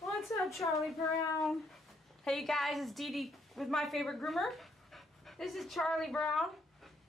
What's up, Charlie Brown? Hey, you guys, it's Dee Dee with my favorite groomer. This is Charlie Brown,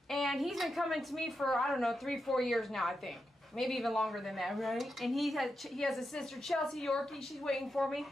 and he's been coming to me for I don't know three, four years now, I think, maybe even longer than that, right? And he has he has a sister, Chelsea Yorkie. She's waiting for me.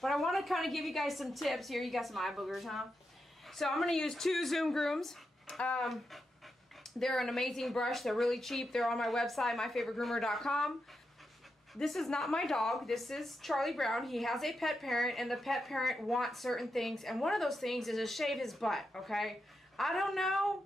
But I want to kind of give you guys some tips here. You got some eye boogers, huh? So I'm going to use two Zoom grooms. Um, they're an amazing brush. They're really cheap. They're on my website, myfavoritegroomer.com. This is not my dog. This is Charlie Brown. He has a pet parent, and the pet parent wants certain things. And one of those things is to shave his butt, okay? I don't know,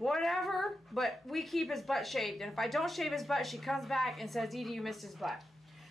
whatever, but we keep his butt shaved. And if I don't shave his butt, she comes back and says, Dee, you missed his butt.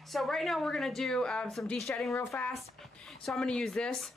So right now we're to do um, some de-shedding real fast. So I'm to use this.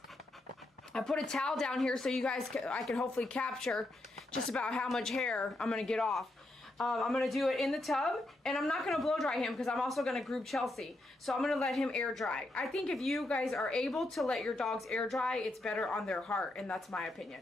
I put a towel down here so you guys, I can hopefully capture just about how much hair I'm to get off. Um, I'm to do it in the tub, and I'm not to blow dry him because I'm also to group Chelsea. So I'm to let him air dry. I think if you guys are able to let your dogs air dry, it's better on their heart, and that's my opinion.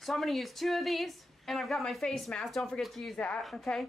So I'm to use two of these, and I've got my face mask. Don't forget to use that, okay?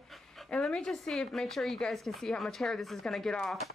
And let me just see if, make sure you guys can see how much hair this is going to get off.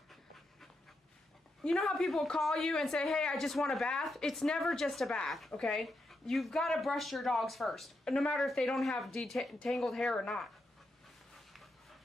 You know how people call you and say, hey, I just want a bath? It's never just a bath, okay? You've got to brush your dogs first, no matter if they don't have detangled hair or not.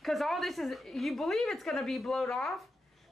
Because all this is, you believe it's going to be blowed off,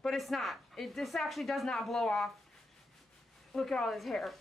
but it's not. It, this actually does not blow off. Look at all this hair.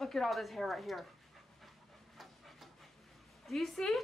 Look at all this hair right here. Do you see?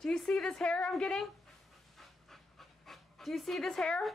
Do you see this hair I'm getting? Do you see this hair?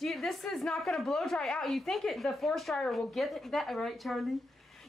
Do you, this is not going to blow dry out. You think it, the force dryer will get that, right, Charlie?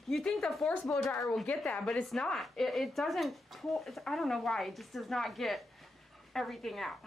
You think the force blow dryer will get that, but it's not. It, it doesn't pull, I don't know why, it just does not get everything out.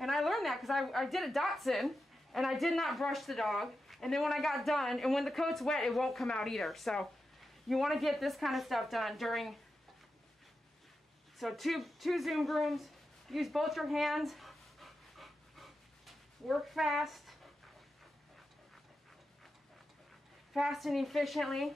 And I learned that because I, I did a Dachshund, and I did not brush the dog. And then when I got done, and when the coat's wet, it won't come out either. So you want to get this kind of stuff done during, so two, two Zoom grooms, use both your hands, work fast. fast and efficiently.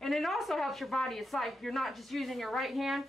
And it also helps your body. It's like you're not just using your right hand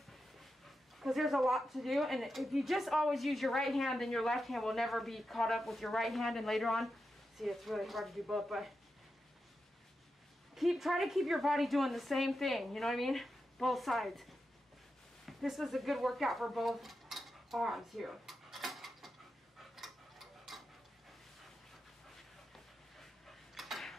because there's a lot to do. And if you just always use your right hand, then your left hand will never be caught up with your right hand. And later on, see, it's really hard to do both, but keep try to keep your body doing the same thing. You know what I mean? Both sides. This was a good workout for both arms here.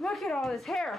Look at all this hair.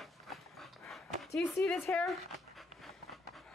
Do you see this hair?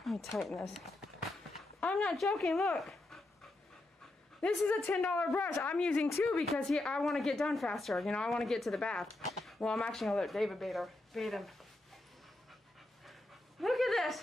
Let me tighten this. I'm not joking, look. This is a $10 brush. I'm using two because he, I want to get done faster. You know, I want to get to the bath. Well, I'm actually going to let David bathe, her, bathe him. Look at this.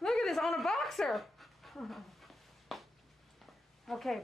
Look at this on a boxer. okay,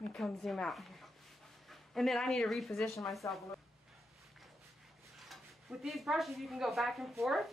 let me come zoom out here. And then I need to reposition myself a little. With these brushes, you can go back and forth.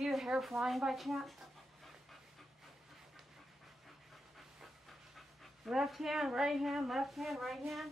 See the hair flying by chance? Left hand, right hand, left hand, right hand.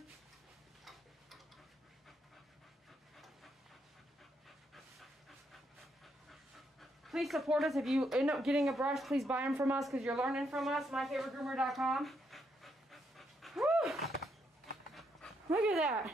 Please support us. If you end up getting a brush, please buy them from us because you're learning from us. MyFavoriteGroomer.com. Look at that.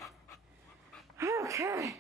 Okay.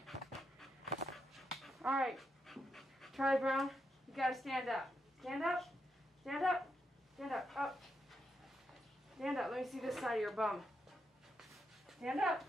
All right. Charlie Brown, you got to stand up. Stand up. Stand up. Stand up. Up. Stand up. Let me see this side of your bum. Stand up.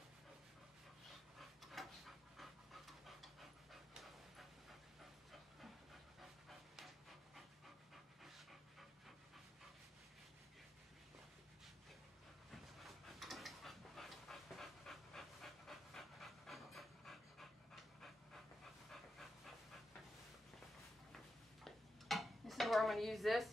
I'm going to use this.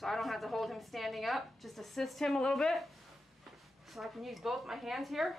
So I don't have to hold him standing up. Just assist him a little bit. So I can use both my hands here.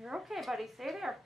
You're okay, buddy. Stay there.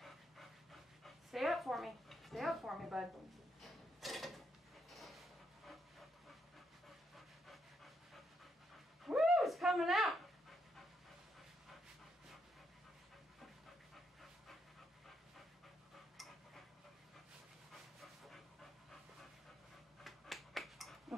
Stay up for me. Stay up for me, bud. Woo! It's coming out.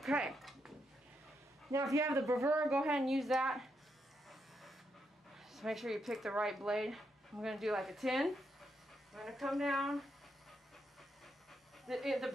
Okay. Now, if you have the bravura, go ahead and use that. Just make sure you pick the right blade. I'm going to do like a 10. I'm going to come down. The, it, the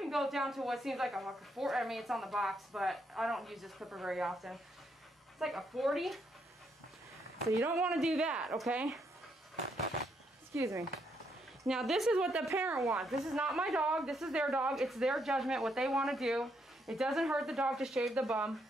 can go down to what seems like a, like a 4. I mean, it's on the box, but I don't use this clipper very often. It's like a 40. So you don't want to do that, okay? Excuse me. Now, this is what the parent wants. This is not my dog. This is their dog. It's their judgment, what they want to do. It doesn't hurt the dog to shave the bum.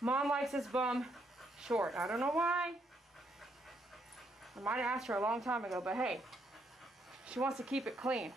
Mom likes his bum short. I don't know why. I might have asked her a long time ago, but hey, she wants to keep it clean.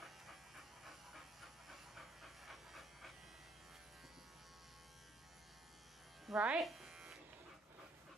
Right?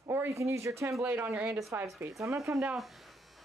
Or you can use your 10 blade on your Andis 5 speed. So I'm going to come down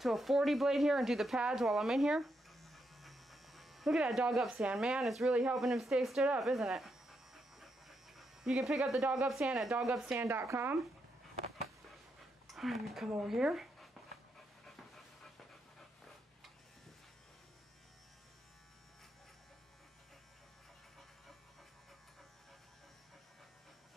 to a 40 blade here and do the pads while I'm in here. Look at that DogUp stand. Man, it's really helping him stay stood up, isn't it? You can pick up the DogUp stand at dogupstand.com. I'm to come over here.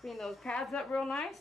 Clean those pads up real nice.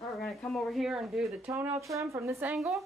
We're going to come over here and do the toenail trim from this angle.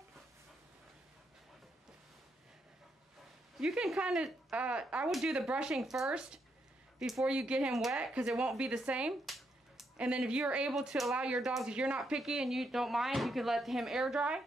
You can kind of, uh, I would do the brushing first before you get him wet because it won't be the same. And then if you're able to allow your dogs, if you're not picky and you don't mind, you can let him air dry.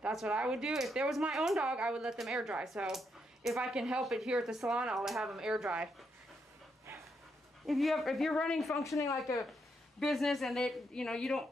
That's what I would do. If there was my own dog, I would let them air dry. So if I can help it here at the salon, I'll have them air dry. If you have, if you're running functioning like a business and they, you know, you don't,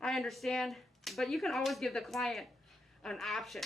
I understand, but you can always give the client an option.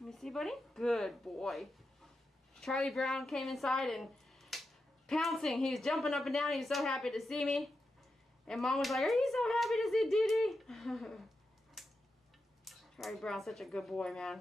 Let me see, buddy. Good boy. Charlie Brown came inside and pouncing. He was jumping up and down. He was so happy to see me. And mom was like, are you so happy to see Dee Dee? Charlie Brown's such a good boy, man.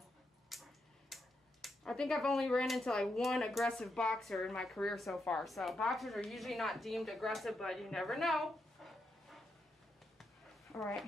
I think I've only ran into like one aggressive boxer in my career so far. So boxers are usually not deemed aggressive, but you never know. All right.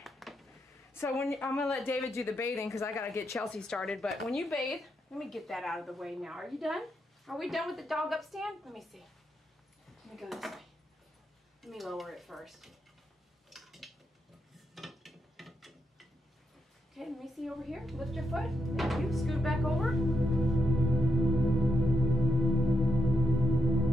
So when I'm gonna let David do the bathing because I gotta get Chelsea started. But when you bathe, let me get that out of the way now. Are you done? Are we done with the DogUp stand? Let me see. Let me go this way. Let me lower it first. see over here. Lift your foot. Thank you. Scoot back over.